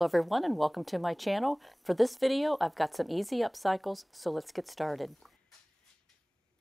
Hello everyone and welcome to my channel. For this video I've got some easy upcycles so let's get started.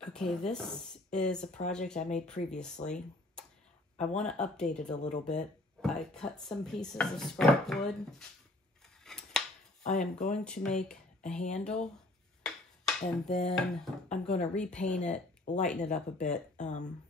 Okay this is a project I made previously. I want to update it a little bit. I cut some pieces of scrap wood. I am going to make a handle and then I'm going to repaint it, lighten it up a bit. Um,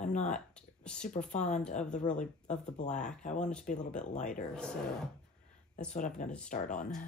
I'm not super fond of the really of the black. I want it to be a little bit lighter, so that's what I'm going to start on.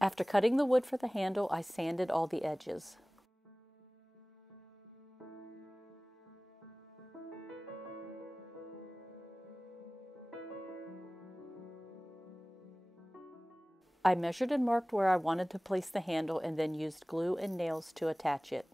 After cutting the wood for the handle, I sanded all the edges. I measured and marked where I wanted to place the handle and then used glue and nails to attach it.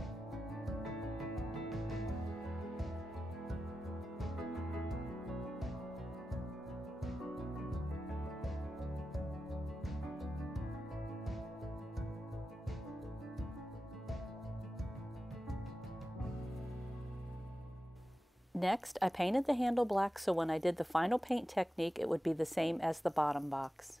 Next, I painted the handle black so when I did the final paint technique it would be the same as the bottom box.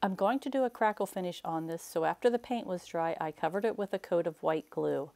I'm going to do a crackle finish on this, so after the paint was dry, I covered it with a coat of white glue.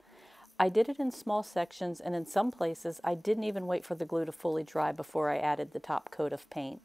I did it in small sections, and in some places, I didn't even wait for the glue to fully dry before I added the top coat of paint.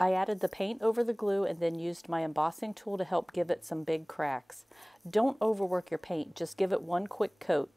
I added the paint over the glue and then used my embossing tool to help give it some big cracks. Don't overwork your paint, just give it one quick coat.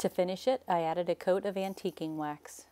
To finish it, I added a coat of antiquing wax.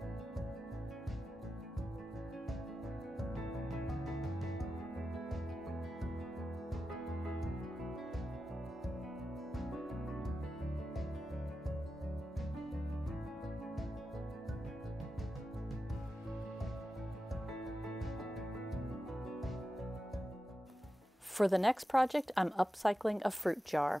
For the next project, I'm upcycling a fruit jar.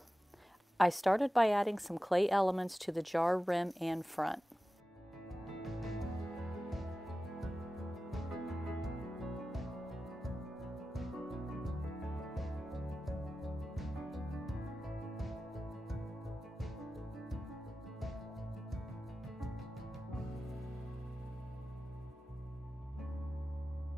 I started by adding some clay elements to the jar rim and front.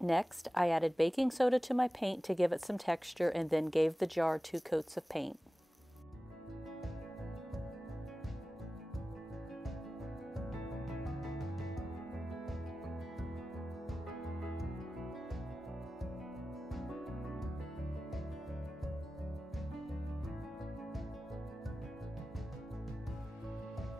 Next, I added baking soda to my paint to give it some texture and then gave the jar two coats of paint.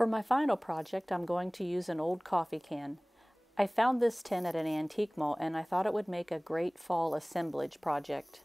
For my final project, I'm going to use an old coffee can. I found this tin at an antique mall and I thought it would make a great fall assemblage project.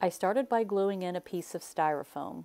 I started by gluing in a piece of styrofoam.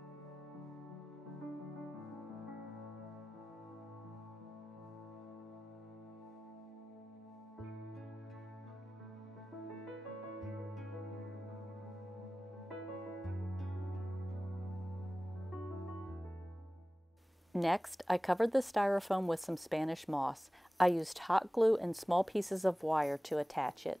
Next, I covered the styrofoam with some Spanish moss. I used hot glue and small pieces of wire to attach it.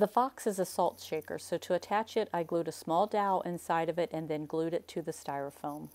The Fox is a salt shaker, so to attach it, I glued a small dowel inside of it and then glued it to the styrofoam.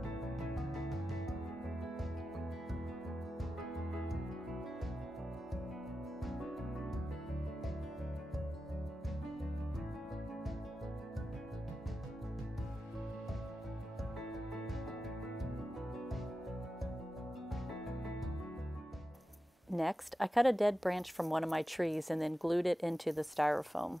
Next, I cut a dead branch from one of my trees and then glued it into the styrofoam.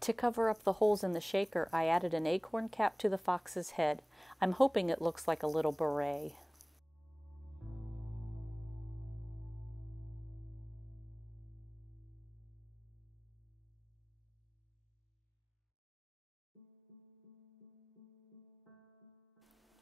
To cover up the holes in the shaker, I added an acorn cap to the fox's head. I'm hoping it looks like a little beret.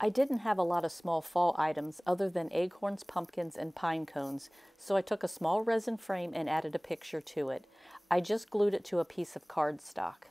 I didn't have a lot of small fall items other than acorns, pumpkins, and pine cones, so I took a small resin frame and added a picture to it. I just glued it to a piece of cardstock.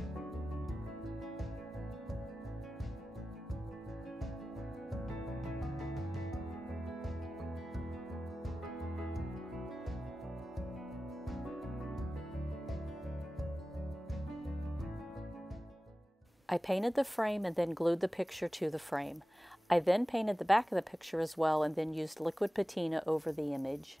I painted the frame and then glued the picture to the frame. I then painted the back of the picture as well and then used liquid patina over the image.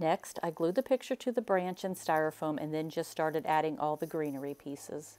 Next, I glued the picture to the branch and styrofoam and then just started adding all the greenery pieces.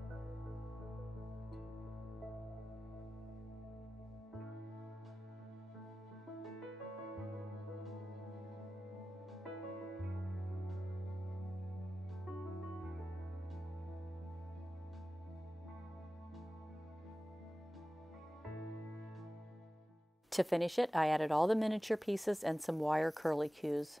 To finish it, I added all the miniature pieces and some wire curlicues.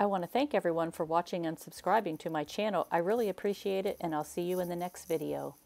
I want to thank everyone for watching and subscribing to my channel. I really appreciate it and I'll see you in the next video.